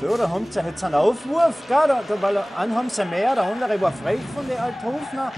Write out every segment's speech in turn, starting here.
So, da haben sie jetzt einen Aufwurf, gell, da, da, weil einen haben sie mehr, der andere war frei von den Althofner.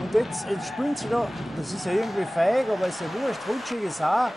Und jetzt, jetzt spielen sie da, das ist ja irgendwie feig, aber ist ja wurscht, rutschig ist auch.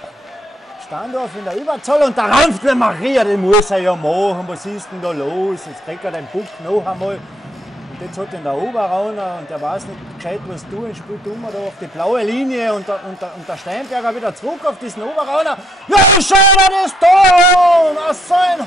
Standorf in der Überzahl und der Rampf, der Maria, den muss er ja machen. Was ist denn da los? Jetzt kriegt er den Buck noch einmal. Und jetzt hat ihn der Oberrauner und der weiß nicht gescheit, was tun. Und spielt um da auf die blaue Linie und der, und, der, und der Steinberger wieder zurück auf diesen Oberrauner. Ja, schau dir das Tor!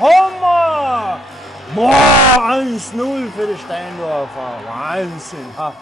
Hammer! Boah, 1-0 für die Steindorfer. Wahnsinn. Ha,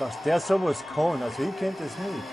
dass der sowas kann, also ich könnte es nicht.